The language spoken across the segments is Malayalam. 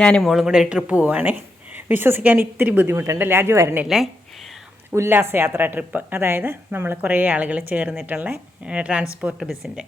ഞാനും മോളും കൂടെ ഒരു ട്രിപ്പ് പോവാണേ. വിശ്വസിക്കാൻ ഇത്തിരി ബുദ്ധിമുട്ടുണ്ട്. ലാജു വരണില്ലേ? ഉല്ലാസയാത്ര ട്രിപ്പ് അതായത് നമ്മൾ കുറേ ആളുകൾ ചേർന്നിട്ടുള്ള ട്രാൻസ്പോർട്ട് ബസ്സിന്റെ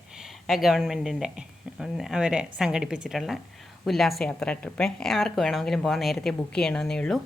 ഗവൺമെന്റിന്റെ അവരെ സംഘടിപ്പിച്ചിട്ടുള്ള ഉല്ലാസയാത്ര ട്രിപ്പ് ആർക്ക് വേണമെങ്കിലും പോകാൻ നേരത്തെ ബുക്ക് ചെയ്യണമെന്നേ ഉള്ളൂ.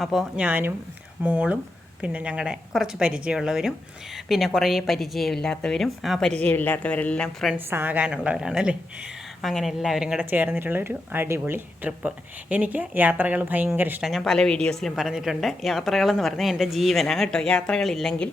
അപ്പോൾ ഞാനും മോളും പിന്നെ ഞങ്ങളുടെ കുറച്ച് പരിചയമുള്ളവരും പിന്നെ കുറേ പരിചയമില്ലാത്തവരും ആ പരിചയമില്ലാത്തവരെല്ലാം ഫ്രണ്ട്സ് ആകാനുള്ളവരാണ് അല്ലേ? അങ്ങനെ എല്ലാവരും കൂടെ ചേർന്നിട്ടുള്ള ഒരു അടിപൊളി ട്രിപ്പ്. എനിക്ക് യാത്രകൾ ഭയങ്കര ഇഷ്ടമാണ് ഞാൻ പല വീഡിയോസിലും പറഞ്ഞിട്ടുണ്ട്. യാത്രകളെന്ന് പറഞ്ഞാൽ എന്റെ ജീവനാണ് കേട്ടോ. യാത്രകളില്ലെങ്കിൽ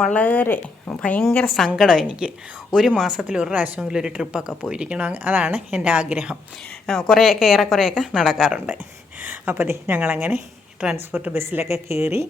വളരെ ഭയങ്കര സങ്കടം എനിക്ക്. ഒരു മാസത്തിൽ ഒരു പ്രാവശ്യമെങ്കിലും ഒരു ട്രിപ്പൊക്കെ പോയിരിക്കണം. അതാണ് എന്റെ ആഗ്രഹം. കുറേയൊക്കെ ഏറെക്കുറെയൊക്കെ നടക്കാറുണ്ട്. അപ്പോൾ ദേ ഞങ്ങളങ്ങനെ ട്രാൻസ്പോർട്ട് ബസ്സിലൊക്കെ കയറി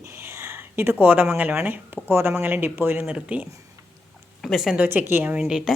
ഇത് കോതമംഗലമാണ്. കോതമംഗലം ഡിപ്പോയിൽ നിർത്തി ബസ് എന്തോ ചെക്ക് ചെയ്യാൻ വേണ്ടിയിട്ട്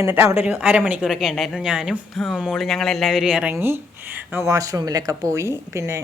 എന്നിട്ട് അവിടെ ഒരു അരമണിക്കൂറൊക്കെ ഉണ്ടായിരുന്നു ഞാനും മോൾ ഞങ്ങളെല്ലാവരും ഇറങ്ങി വാഷ്റൂമിലൊക്കെ പോയി. പിന്നെ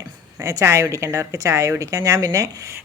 ചായ കുടിക്കേണ്ടവർക്ക് ചായ കുടിക്കാം. ഞാൻ പിന്നെ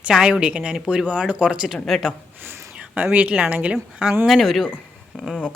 ചായ കുടിക്കാം. ഞാനിപ്പോൾ ഒരുപാട് കുറച്ചിട്ടുണ്ട് കേട്ടോ. വീട്ടിലാണെങ്കിലും അങ്ങനെ ഒരു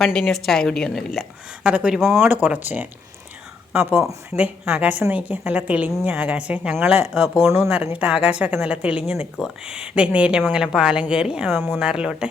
കണ്ടിന്യൂസ് ചായ കുടിയൊന്നുമില്ല. അതൊക്കെ ഒരുപാട് കുറച്ച് ഞാൻ. അപ്പോൾ ഇതേ ആകാശം നോക്കി നല്ല തെളിഞ്ഞ ആകാശം. ഞങ്ങൾ പോകണമെന്ന് അറിഞ്ഞിട്ട് ആകാശമൊക്കെ നല്ല തെളിഞ്ഞ് നിൽക്കുക ഇതേ നേര്യമംഗലം പാലം കയറി മൂന്നാറിലോട്ട്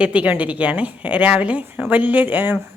എത്തിക്കൊണ്ടിരിക്കുകയാണ്. രാവിലെ വലിയ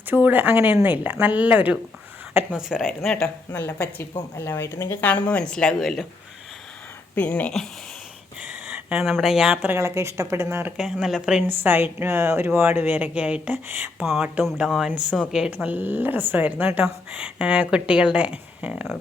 ചൂട് അങ്ങനെയൊന്നുമില്ല നല്ല ഒരു അറ്റ്മോസ്ഫിയർ ആയിരുന്നു കേട്ടോ. നല്ല പച്ചിപ്പും എല്ലാമായിട്ട്. നിങ്ങൾക്ക് കാണുമ്പോൾ മനസ്സിലാകുമല്ലോ പിന്നെ നമ്മുടെ യാത്രകളൊക്കെ ഇഷ്ടപ്പെടുന്നവർക്ക് നല്ല ഫ്രണ്ട്സായിട്ട് ഒരുപാട് പേരൊക്കെ ആയിട്ട് പാട്ടും ഡാൻസും ഒക്കെ ആയിട്ട് നല്ല രസമായിരുന്നു കേട്ടോ. കുട്ടികളുടെ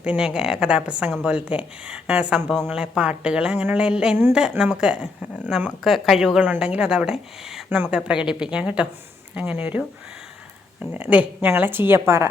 പിന്നെ കഥാപ്രസംഗം പോലത്തെ സംഭവങ്ങൾ പാട്ടുകൾ അങ്ങനെയുള്ള എല്ലാ എന്ത് നമുക്ക് നമുക്ക് കഴിവുകളുണ്ടെങ്കിലും അതവിടെ നമുക്ക് പ്രകടിപ്പിക്കാം കേട്ടോ. അങ്ങനെ ഒരു ദേ ഞങ്ങളെ ചീയപ്പാറ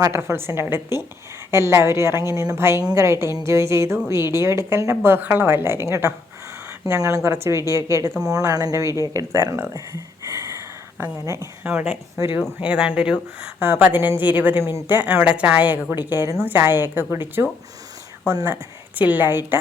വാട്ടർഫോൾസിന്റെ അവിടെ എത്തി എല്ലാവരും ഇറങ്ങി നിന്ന് ഭയങ്കരമായിട്ട് എൻജോയ് ചെയ്തു. വീഡിയോ എടുക്കലിന്റെ ബഹളമല്ലായിരിക്കും കേട്ടോ. ഞങ്ങളും കുറച്ച് വീഡിയോ ഒക്കെ എടുത്ത് മോളാണ് എന്റെ വീഡിയോ ഒക്കെ എടുത്ത് അങ്ങനെ അവിടെ ഒരു ഏതാണ്ടൊരു പതിനഞ്ച് ഇരുപത് മിനിറ്റ് അവിടെ ചായയൊക്കെ കുടിക്കായിരുന്നു. ചായയൊക്കെ കുടിച്ചു. ഒന്ന് ചില്ലായിട്ട്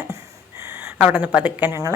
അവിടെ നിന്ന് പതുക്കെ ഞങ്ങൾ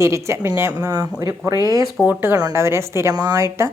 തിരിച്ച്. പിന്നെ ഒരു കുറേ സ്പോട്ടുകളുണ്ട്. അവരെ സ്ഥിരമായിട്ട്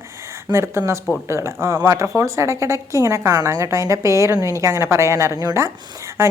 നിർത്തുന്ന സ്പോട്ടുകൾ വാട്ടർഫോൾസ് ഇടയ്ക്കിടയ്ക്ക് ഇങ്ങനെ കാണാം കേട്ടോ. അതിന്റെ പേരൊന്നും എനിക്ക് അങ്ങനെ പറയാൻ അറിഞ്ഞൂടാ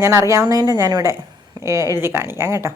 ഞാൻ അറിയാവുന്നതിന്റെ ഞാനിവിടെ എഴുതി കാണിക്കാം കേട്ടോ.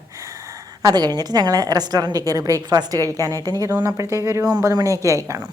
അത് കഴിഞ്ഞിട്ട് ഞങ്ങൾ റെസ്റ്റോറന്റിൽ കയറി ബ്രേക്ക്ഫാസ്റ്റ് കഴിക്കാനായിട്ട് എനിക്ക് തോന്നുന്നപ്പോഴത്തേക്ക് ഒരു ഒമ്പത് മണിയൊക്കെ ആയി കാണും.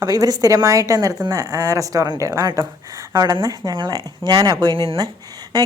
അപ്പോൾ ഇവർ സ്ഥിരമായിട്ട് നിർത്തുന്ന റെസ്റ്റോറന്റുകളാണ് കേട്ടോ അവിടെ നിന്ന് ഞങ്ങൾ ഞാനാ പോയി നിന്ന്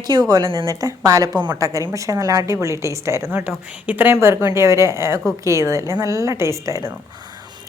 ക്യൂ പോലെ നിന്നിട്ട് പാലപ്പവും മുട്ടക്കറിയും പക്ഷേ നല്ല അടിപൊളി ടേസ്റ്റായിരുന്നു കേട്ടോ. ഇത്രയും പേർക്ക് വേണ്ടി അവർ കുക്ക് ചെയ്തതല്ലേ നല്ല ടേസ്റ്റായിരുന്നു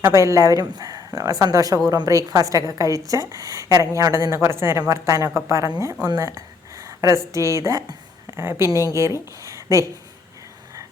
അപ്പോൾ എല്ലാവരും സന്തോഷപൂർവം ബ്രേക്ക്ഫാസ്റ്റൊക്കെ കഴിച്ച് ഇറങ്ങി അവിടെ നിന്ന് കുറച്ച് നേരം വർത്താനമൊക്കെ പറഞ്ഞ് ഒന്ന് റെസ്റ്റ് ചെയ്ത് പിന്നെയും കയറി. ദേ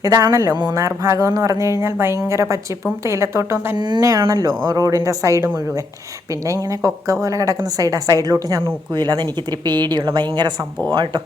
ഇതാണല്ലോ മൂന്നാർ ഭാഗം എന്ന് പറഞ്ഞു കഴിഞ്ഞാൽ ഭയങ്കര പച്ചിപ്പും തേയിലത്തോട്ടവും തന്നെയാണല്ലോ റോഡിന്റെ സൈഡ് മുഴുവൻ. പിന്നെ ഇങ്ങനെ കൊക്ക പോലെ കിടക്കുന്ന സൈഡ് ആ സൈഡിലോട്ട് ഞാൻ നോക്കുകയില്ല അതെനിക്ക് ഇത്തിരി പേടിയുള്ള ഭയങ്കര സംഭവമായിട്ടോ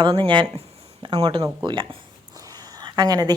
അതൊന്നും ഞാൻ അങ്ങോട്ട് നോക്കൂല. അങ്ങനെ ദേ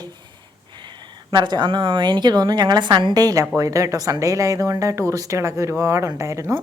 നിറച്ച് അന്ന് എനിക്ക് തോന്നുന്നു ഞങ്ങൾ സൺഡേയിലാണ് പോയത് കേട്ടോ. സൺഡേയിലായതുകൊണ്ട് ടൂറിസ്റ്റുകളൊക്കെ ഒരുപാടുണ്ടായിരുന്നു.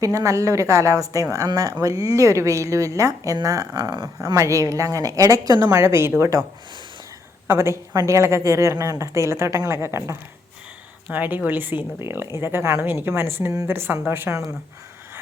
പിന്നെ നല്ലൊരു കാലാവസ്ഥയും അന്ന് വലിയൊരു വെയിലുമില്ല എന്നാൽ മഴയുമില്ല. അങ്ങനെ ഇടയ്ക്കൊന്ന് മഴ പെയ്തു കേട്ടോ. അപ്പോൾ വണ്ടികളൊക്കെ കയറി വരണ കണ്ടോ? തേയിലത്തോട്ടങ്ങളൊക്കെ കണ്ടോ? അടിപൊളി സീനറികൾ. ഇതൊക്കെ കാണുമ്പോൾ എനിക്ക് മനസ്സിന് എന്തൊരു സന്തോഷമാണെന്ന്.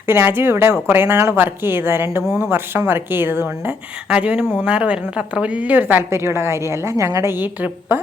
പിന്നെ അജു ഇവിടെ കുറേ നാൾ വർക്ക് ചെയ്ത രണ്ട് മൂന്ന് വർഷം വർക്ക് ചെയ്തതുകൊണ്ട് അജുവിന് മൂന്നാർ വരുന്നത് അത്ര വലിയൊരു താല്പര്യമുള്ള കാര്യമല്ല. ഞങ്ങളുടെ ഈ ട്രിപ്പ്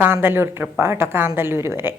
കാന്തല്ലൂർ ട്രിപ്പാണ് കേട്ടോ കാന്തല്ലൂർ വരെ.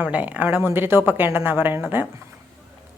അവിടെ അവിടെ മുന്തിരിത്തോപ്പൊക്കെ ഉണ്ടെന്നാണ് പറയണത്.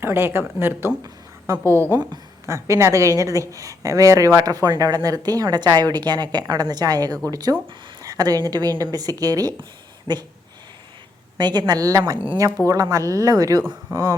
അവിടെയൊക്കെ നിർത്തും പോകും. പിന്നെ അത് കഴിഞ്ഞിട്ട് വേറൊരു വാട്ടർഫോളിന്റെ അവിടെ നിർത്തി അവിടെ ചായ കുടിക്കാനൊക്കെ അവിടെ നിന്ന് ചായയൊക്കെ കുടിച്ചു. അത് കഴിഞ്ഞിട്ട് വീണ്ടും ബസ്സിൽ കയറി. ദേ എനിക്ക് നല്ല മഞ്ഞപ്പൂള്ള നല്ല ഒരു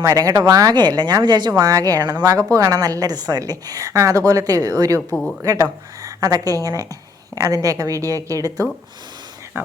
മരം കേട്ടോ. വാഗയല്ല. ഞാൻ വിചാരിച്ചു വാഗയാണെന്ന്. വാഗപ്പൂ കാണാൻ നല്ല രസമല്ലേ? ആ അതുപോലത്തെ ഒരു പൂ കേട്ടോ. അതൊക്കെ ഇങ്ങനെ അതിന്റെയൊക്കെ വീഡിയോ ഒക്കെ എടുത്തു.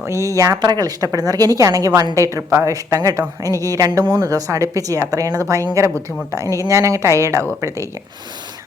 ഈ യാത്രകൾ ഇഷ്ടപ്പെടുന്നവർക്ക് എനിക്കാണെങ്കിൽ വൺ ഡേ ട്രിപ്പാണ് ഇഷ്ടം കേട്ടോ. എനിക്ക് രണ്ട് മൂന്ന് ദിവസം അടുപ്പിച്ച് യാത്ര ചെയ്യണത് ഭയങ്കര ബുദ്ധിമുട്ടാണ് എനിക്ക് ഞാൻ അങ്ങ് ടയേർഡ് ടയേർഡാവും അപ്പോഴത്തേക്കും.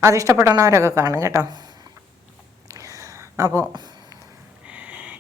അത് ഇഷ്ടപ്പെടണവരൊക്കെ കാണും കേട്ടോ. അപ്പോൾ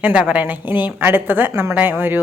എന്താ പറയണേ? ഇനി അടുത്തത് നമ്മുടെ ഒരു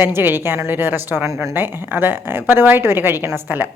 ലഞ്ച് കഴിക്കാനുള്ളൊരു റെസ്റ്റോറന്റ് ഉണ്ട്. അത് പതിവായിട്ട് ഒരു കഴിക്കുന്ന സ്ഥലം.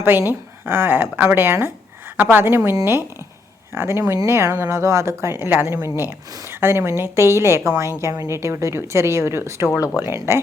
അപ്പോൾ ഇനി അവിടെയാണ്. അപ്പോൾ അതിന് മുന്നേ അതിന് മുന്നേ ആണെന്നുള്ളതോ അതോ അത് ഇല്ല അതിന് മുന്നേ. അതിന് മുന്നേ തേയിലയൊക്കെ വാങ്ങിക്കാൻ വേണ്ടിയിട്ട് ഇവിടെ ഒരു ചെറിയൊരു സ്റ്റോൾ പോലെ ഉണ്ട്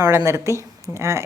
അവിടെ നിർത്തി.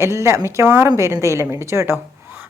എല്ലാ മിക്കവാറും പേരും തേയില മേടിച്ചു കേട്ടോ.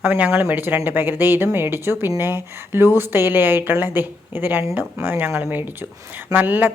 അപ്പം ഞങ്ങൾ മേടിച്ചു രണ്ട് പാക്കറ്റ് ദേ ഇതും മേടിച്ചു. പിന്നെ ലൂസ് തേയിലയായിട്ടുള്ള ദേ ഇത് രണ്ടും ഞങ്ങൾ മേടിച്ചു. നല്ല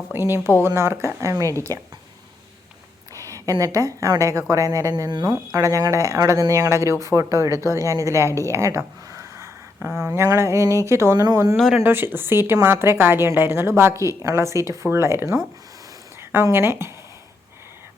അപ്പോൾ ഇനിയും പോകുന്നവർക്ക് മേടിക്കാം. എന്നിട്ട് അവിടെയൊക്കെ കുറേ നേരം നിന്നു. അവിടെ ഞങ്ങളുടെ അവിടെ നിന്ന് ഞങ്ങളുടെ ഗ്രൂപ്പ് ഫോട്ടോ എടുത്തു. അത് ഞാനിതിൽ ആഡ് ചെയ്യാം കേട്ടോ. ഞങ്ങൾ എനിക്ക് തോന്നുന്നു ഒന്നോ രണ്ടോ സീറ്റ് മാത്രമേ കാലി ഉണ്ടായിരുന്നുള്ളൂ ബാക്കി ഉള്ള സീറ്റ് ഫുള്ളായിരുന്നു അങ്ങനെ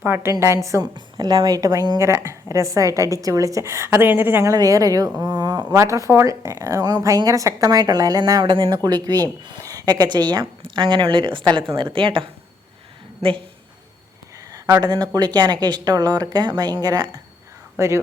പാട്ടും ഡാൻസും എല്ലാമായിട്ട് ഭയങ്കര രസമായിട്ട് അടിച്ചു വിളിച്ച് അത് കഴിഞ്ഞിട്ട് ഞങ്ങൾ വേറൊരു വാട്ടർഫോൾ ഭയങ്കര ശക്തമായിട്ടുള്ള എന്നാൽ അവിടെ നിന്ന് കുളിക്കുകയും ഒക്കെ ചെയ്യാം. അങ്ങനെയുള്ളൊരു സ്ഥലത്ത് നിർത്തി കേട്ടോ. ദേ അവിടെ നിന്ന് കുളിക്കാനൊക്കെ ഇഷ്ടമുള്ളവർക്ക് ഭയങ്കര ഒരു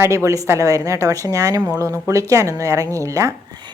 അടിപൊളി സ്ഥലമായിരുന്നു കേട്ടോ. പക്ഷെ ഞാനും മോളും ഒന്നും കുളിക്കാനൊന്നും ഇറങ്ങിയില്ല.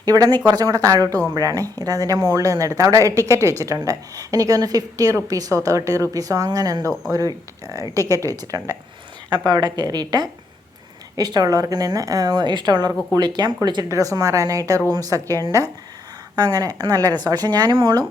ഇവിടെ നിന്ന് കുറച്ചും കൂടെ താഴോട്ട് പോകുമ്പോഴാണ് ഇത് അതിന്റെ മുകളിൽ നിന്ന് എടുത്ത് അവിടെ ടിക്കറ്റ് വെച്ചിട്ടുണ്ട്. എനിക്കൊന്ന് ഫിഫ്റ്റി റുപ്പീസോ തേർട്ടി റുപ്പീസോ അങ്ങനെ എന്തോ ഒരു ടിക്കറ്റ് വെച്ചിട്ടുണ്ട്. അപ്പോൾ അവിടെ കയറിയിട്ട് ഇഷ്ടമുള്ളവർക്ക് നിന്ന് ഇഷ്ടമുള്ളവർക്ക് കുളിക്കാം. കുളിച്ചിട്ട് ഡ്രസ്സ് മാറാനായിട്ട് റൂംസൊക്കെ ഉണ്ട്. അങ്ങനെ നല്ല രസം പക്ഷെ ഞാനും മോളും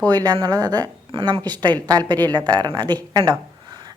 പോയില്ല എന്നുള്ളത് അത് നമുക്കിഷ്ടമില്ല താല്പര്യമില്ലാത്ത കാരണം അതെ കണ്ടോ?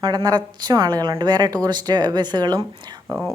അവിടെ നിറച്ചും ആളുകളുണ്ട്. വേറെ ടൂറിസ്റ്റ് ബസ്സുകളും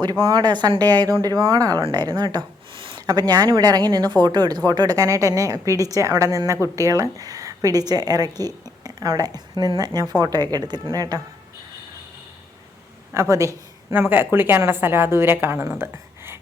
ഒരുപാട് സൺഡേ ആയതുകൊണ്ട് ഒരുപാട് ആളുണ്ടായിരുന്നു കേട്ടോ. അപ്പം ഞാനിവിടെ ഇറങ്ങി നിന്ന് ഫോട്ടോ എടുത്തു. ഫോട്ടോ എടുക്കാനായിട്ട് എന്നെ പിടിച്ച് അവിടെ നിന്ന കുട്ടികൾ പിടിച്ച് ഇറക്കി അവിടെ നിന്ന് ഞാൻ ഫോട്ടോയൊക്കെ എടുത്തിട്ടുണ്ട് കേട്ടോ. അപ്പോൾ ദേ നമുക്ക് കുളിക്കാനുള്ള സ്ഥലം ആ ദൂരെ കാണുന്നത്.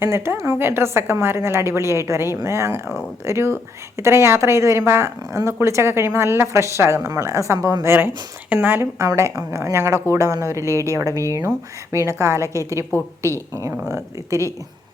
എന്നിട്ട് നമുക്ക് ഡ്രസ്സൊക്കെ മാറി നല്ല അടിപൊളിയായിട്ട് വരും. ഒരു ഇത്ര യാത്ര ചെയ്ത് വരുമ്പോൾ ഒന്ന് കുളിച്ചൊക്കെ കഴിയുമ്പോൾ നല്ല ഫ്രഷ് ആകും നമ്മൾ സംഭവം വേറെ. എന്നാലും അവിടെ ഞങ്ങളുടെ കൂടെ വന്ന ഒരു ലേഡി അവിടെ വീണു. വീണ് കാലൊക്കെ ഇത്തിരി പൊട്ടി. ഇത്തിരി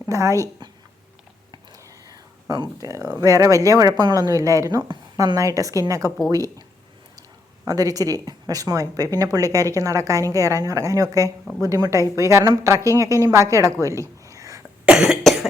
ഇതായി. വേറെ വലിയ കുഴപ്പങ്ങളൊന്നും ഇല്ലായിരുന്നു. നന്നായിട്ട് സ്കിന്നൊക്കെ പോയി. അതൊരിച്ചിരി വിഷമമായിപ്പോയി. പിന്നെ പുള്ളിക്കാരിക്ക് നടക്കാനും കയറാനും ഇറങ്ങാനും ഒക്കെ ബുദ്ധിമുട്ടായിപ്പോയി. കാരണം ട്രക്കിംഗ് ഒക്കെ ഇനി ബാക്കി കിടക്കുമല്ലേ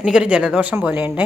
എനിക്കൊരു ജലദോഷം പോലെയുണ്ട്.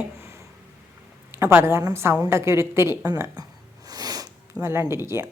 അപ്പോൾ അത് കാരണം സൗണ്ടൊക്കെ ഒരു ഇത്തിരി ഒന്ന് വല്ലാണ്ടിരിക്കുക.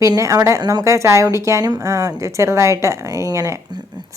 പിന്നെ അവിടെ നമുക്ക് ചായ കുടിക്കാനും ചെറുതായിട്ട് ഇങ്ങനെ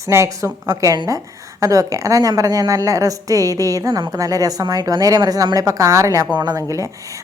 സ്നാക്സും ഒക്കെ ഉണ്ട്. അതുമൊക്കെ. അതാ ഞാൻ പറഞ്ഞത് നല്ല റെസ്റ്റ് ചെയ്ത് ചെയ്ത് നമുക്ക് നല്ല രസമായിട്ട് വന്നു. നേരെ മറിച്ച് നമ്മളിപ്പോൾ കാറിലാണ് പോണതെങ്കിൽ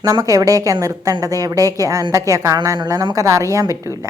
നമുക്ക് എവിടെയൊക്കെയാണ് നിർത്തേണ്ടത് എവിടെയൊക്കെ എന്തൊക്കെയാണ് കാണാനുള്ളത് നമുക്കത് അറിയാൻ പറ്റില്ല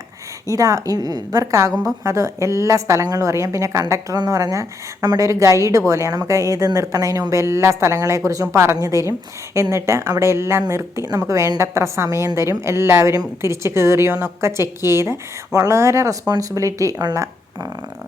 ഇതാ ഇവർക്കാകുമ്പം അത് എല്ലാ സ്ഥലങ്ങളും അറിയാം. പിന്നെ കണ്ടക്ടർ എന്ന് പറഞ്ഞാൽ നമ്മുടെ ഒരു ഗൈഡ് പോലെയാണ് നമുക്ക് ഏത് നിർത്തണതിന് മുമ്പ് എല്ലാ സ്ഥലങ്ങളെക്കുറിച്ചും പറഞ്ഞു തരും. എന്നിട്ട് അവിടെ എല്ലാം നിർത്തി നമുക്ക് വേണ്ടത്ര സമയം തരും. എല്ലാവരും തിരിച്ച് കയറിയോ എന്നൊക്കെ ചെക്ക് ചെയ്ത് വളരെ റെസ്പോൺസിബിലിറ്റി ഉള്ള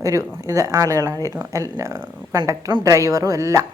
ഒരു ഇത് ആളുകളായിരുന്നു. എല്ലാ കണ്ടക്ടറും ഡ്രൈവറും എല്ലാം.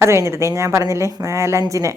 അത് കഴിഞ്ഞിട്ട് ഞാൻ പറഞ്ഞില്ലേ ലഞ്ചിന്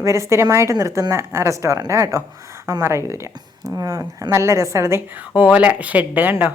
ഇവർ സ്ഥിരമായിട്ട് നിർത്തുന്ന റെസ്റ്റോറന്റ് കേട്ടോ മറയൂര്. നല്ല രസമുള്ളത് ഓല ഷെഡ് കണ്ടോ?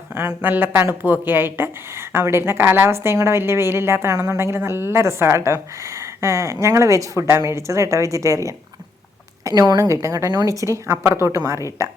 നല്ല തണുപ്പുമൊക്കെ ആയിട്ട് അവിടെ ഇരുന്ന കാലാവസ്ഥയും കൂടെ വലിയ വെയിലില്ലാത്തതാണെന്നുണ്ടെങ്കിൽ നല്ല രസമാണ് കേട്ടോ. ഞങ്ങൾ വെജ് ഫുഡാണ് മേടിച്ചത് കേട്ടോ വെജിറ്റേറിയൻ നോണും കിട്ടും കേട്ടോ. നോൺ ഇച്ചിരി അപ്പുറത്തോട്ട് മാറിയിട്ടാണ്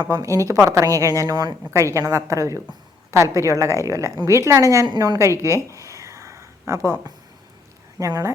അപ്പം എനിക്ക് പുറത്തിറങ്ങി കഴിഞ്ഞാൽ നോൺ കഴിക്കണത് അത്ര ഒരു താല്പര്യമുള്ള കാര്യമല്ല. വീട്ടിലാണ് ഞാൻ നോൺ കഴിക്കുകയും അപ്പോൾ ഞങ്ങൾ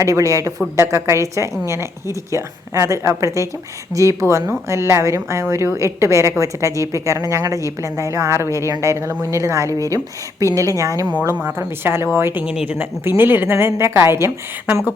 അടിപൊളിയായിട്ട് ഫുഡൊക്കെ കഴിച്ച് ഇങ്ങനെ ഇരിക്കുക. അത് അപ്പോഴത്തേക്കും ജീപ്പ് വന്നു. എല്ലാവരും ഒരു എട്ട് പേരൊക്കെ വെച്ചിട്ടാണ് ജീപ്പിൽ കയറണം ഞങ്ങളുടെ ജീപ്പിൽ എന്തായാലും ആറ് പേരേ ഉണ്ടായിരുന്നുള്ളൂ. മുന്നിൽ നാല് പേരും പിന്നിൽ ഞാനും മോളും മാത്രം വിശാലമായിട്ട് ഇങ്ങനെ ഇരുന്ന് പിന്നിലിരുന്നതിന്റെ കാര്യം നമുക്ക്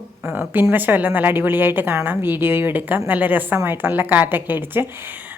പിൻവശമെല്ലാം നല്ല അടിപൊളിയായിട്ട് കാണാം. വീഡിയോയും എടുക്കാം. നല്ല രസമായിട്ട് നല്ല കാറ്റൊക്കെ അടിച്ച്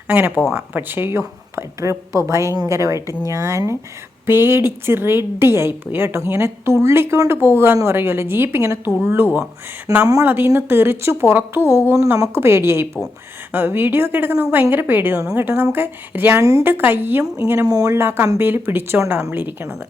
അങ്ങനെ പോവാം. പക്ഷേ അയ്യോ ട്രിപ്പ് ഭയങ്കരമായിട്ട് ഞാൻ പേടിച്ച് റെഡിയായിപ്പോയി കേട്ടോ. ഇങ്ങനെ തുള്ളിക്കൊണ്ട് പോവുക എന്ന് പറയുമല്ലോ ജീപ്പ് ഇങ്ങനെ തുള്ളുക നമ്മളതിൽ നിന്ന് തെറിച്ച് പുറത്തു പോകുമെന്ന് നമുക്ക് പേടിയായി പോവും വീഡിയോ ഒക്കെ എടുക്കാൻ നമുക്ക് ഭയങ്കര പേടി തോന്നും കേട്ടോ. നമുക്ക് രണ്ട് കൈയും ഇങ്ങനെ മുകളിൽ ആ കമ്പിയിൽ പിടിച്ചുകൊണ്ടാണ് നമ്മളിരിക്കണത്.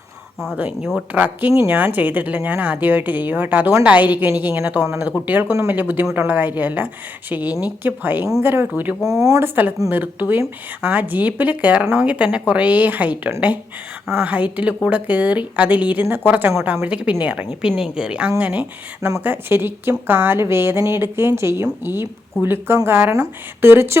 അത് ന്യൂ ട്രക്കിങ് ഞാൻ ചെയ്തിട്ടില്ല. ഞാൻ ആദ്യമായിട്ട് ചെയ്യും കേട്ടോ. അതുകൊണ്ടായിരിക്കും എനിക്ക് ഇങ്ങനെ തോന്നുന്നത് കുട്ടികൾക്കൊന്നും വലിയ ബുദ്ധിമുട്ടുള്ള കാര്യമല്ല. പക്ഷേ എനിക്ക് ഭയങ്കരമായിട്ട് ഒരുപാട് സ്ഥലത്ത് നിർത്തുകയും ആ ജീപ്പിൽ കയറണമെങ്കിൽ തന്നെ കുറേ ഹൈറ്റ് ഉണ്ടേ. ആ ഹൈറ്റിൽ കൂടെ കയറി അതിലിരുന്ന് കുറച്ചങ്ങോട്ടാകുമ്പോഴത്തേക്ക് പിന്നെ ഇറങ്ങി പിന്നെയും കയറി. അങ്ങനെ നമുക്ക് ശരിക്കും കാൽ വേദന എടുക്കുകയും ചെയ്യും. ഈ കുലുക്കം കാരണം തെറിച്ചു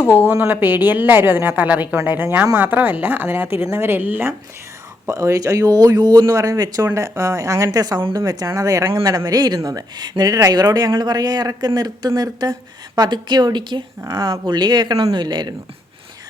പോകുമെന്നുള്ള പേടി എല്ലാവരും അതിനകത്ത് അലറിക്കൊണ്ടായിരുന്നു. ഞാൻ മാത്രമല്ല അതിനകത്ത് ഇരുന്നവരെല്ലാം പ- അയ്യോ യോ എന്ന് പറഞ്ഞ് വെച്ചുകൊണ്ട് അങ്ങനത്തെ സൗണ്ടും വെച്ചാണ് അത് ഇറങ്ങുന്നിടം വരെ ഇരുന്നത്. എന്നിട്ട് ഡ്രൈവറോട് ഞങ്ങൾ പറയുക ഇറക്ക് നിർത്ത് നിർത്ത്. പതുക്കെ ഓടിക്ക്. പുള്ളി കേൾക്കണമൊന്നുമില്ലായിരുന്നു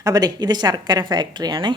അപ്പോൾ അതെ ഇത് ശർക്കര ഫാക്ടറിയാണേ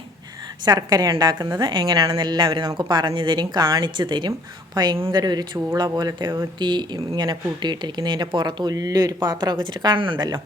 ശർക്കര ഉണ്ടാക്കുന്നത് എങ്ങനെയാണെന്ന് എല്ലാവരും നമുക്ക് പറഞ്ഞു തരും കാണിച്ചു തരും. ഭയങ്കര ഒരു ചൂള പോലത്തെ തീ ഇങ്ങനെ കൂട്ടിയിട്ടിരിക്കുന്നതിന്റെ പുറത്ത് വലിയൊരു പാത്രമൊക്കെ വെച്ചിട്ട് കാണുന്നുണ്ടല്ലോ.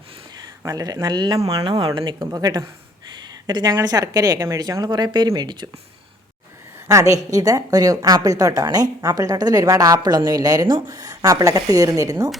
നല്ല നല്ല മണം അവിടെ നിൽക്കുമ്പോൾ കേട്ടോ. എന്നിട്ട് ഞങ്ങൾ ശർക്കരയൊക്കെ മേടിച്ചു. ഞങ്ങൾ കുറേ പേര് മേടിച്ചു. അതെ ഇത് ഒരു ആപ്പിൾ തോട്ടമാണ്. ആപ്പിൾ തോട്ടത്തിൽ ഒരുപാട് ആപ്പിളൊന്നും ഇല്ലായിരുന്നു. ആപ്പിളൊക്കെ തീർന്നിരുന്നു.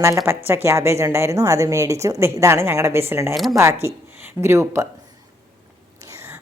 നല്ല പച്ച ക്യാബേജ് ഉണ്ടായിരുന്നു. അത് മേടിച്ചു. ഇതാണ് ഞങ്ങളുടെ ബസ്സിലുണ്ടായിരുന്നു ബാക്കി ഗ്രൂപ്പ്.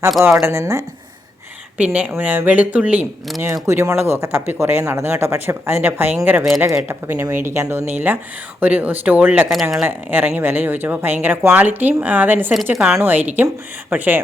അപ്പോൾ അവിടെ നിന്ന് പിന്നെ വെളുത്തുള്ളിയും കുരുമുളകും ഒക്കെ തപ്പി കുറേ നടന്നു കേട്ടോ. പക്ഷേ അതിന്റെ ഭയങ്കര വില കേട്ടപ്പോൾ പിന്നെ മേടിക്കാൻ തോന്നിയില്ല. ഒരു സ്റ്റോളിലൊക്കെ ഞങ്ങൾ ഇറങ്ങി വില ചോദിച്ചപ്പോൾ ഭയങ്കര ക്വാളിറ്റിയും അതനുസരിച്ച് കാണുമായിരിക്കും. പക്ഷേ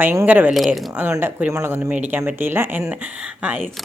ഭയങ്കര വിലയായിരുന്നു. അതുകൊണ്ട് കുരുമുളകൊന്നും മേടിക്കാൻ പറ്റിയില്ല. എന്ന്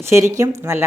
ശരിക്കും നല്ല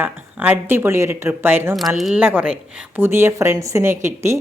അടിപൊളി ഒരു ട്രിപ്പായിരുന്നു. നല്ല കുറേ പുതിയ ഫ്രണ്ട്സിനെ കിട്ടി.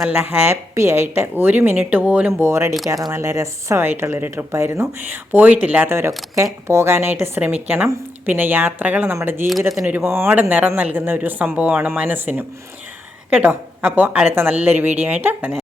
നല്ല ഹാപ്പി ആയിട്ട് ഒരു മിനിറ്റ് പോലും ബോറടിക്കാതെ നല്ല രസമായിട്ടുള്ളൊരു ട്രിപ്പായിരുന്നു. പോയിട്ടില്ലാത്തവരൊക്കെ പോകാനായിട്ട് ശ്രമിക്കണം. പിന്നെ യാത്രകൾ നമ്മുടെ ജീവിതത്തിന് ഒരുപാട് നിറം നൽകുന്ന ഒരു സംഭവമാണ് മനസ്സിനും. കേട്ടോ? അപ്പോൾ അടുത്ത നല്ലൊരു വീഡിയോ ആയിട്ട് ഉടനെ